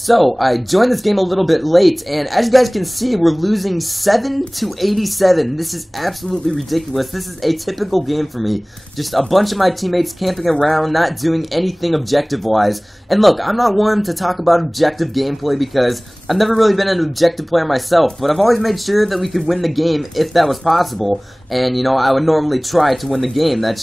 So, I joined this game a little bit late, and as you guys can see, we're losing 7 to 87. This is absolutely ridiculous. This is a typical game for me. Just a bunch of my teammates camping around, not doing anything objective-wise. And look, I'm not one to talk about objective gameplay because I've never really been an objective player myself, but I've always made sure that we could win the game if that was possible. And, you know, I would normally try to win the game. That's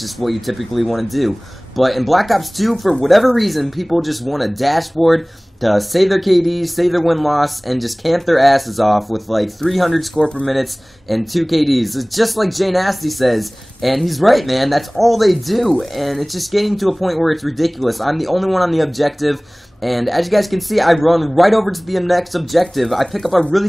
just what you typically want to do. But in Black Ops 2, for whatever reason, people just want a dashboard to save their KDs, save their win loss, and just camp their asses off with like 300 score per minutes and 2 KDs. It's just like Jay Nasty says, and he's right, man. That's all they do, and it's just getting to a point where it's ridiculous. I'm the only one on the objective. And as you guys can see, I run right over to the next objective. I pick up a really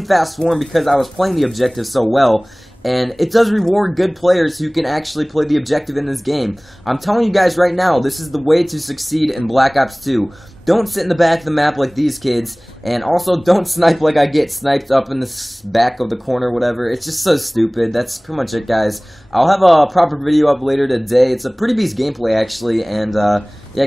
fast swarm because I was playing the objective so well. And it does reward good players who can actually play the objective in this game. I'm telling you guys right now, this is the way to succeed in Black Ops 2. Don't sit in the back of the map like these kids, and also don't snipe like I get sniped up in the back of the corner, whatever. It's just so stupid. That's pretty much it, guys. I'll have a proper video up later today. It's a pretty beast gameplay, actually, and uh, yeah,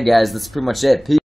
guys, that's pretty much it. Peace.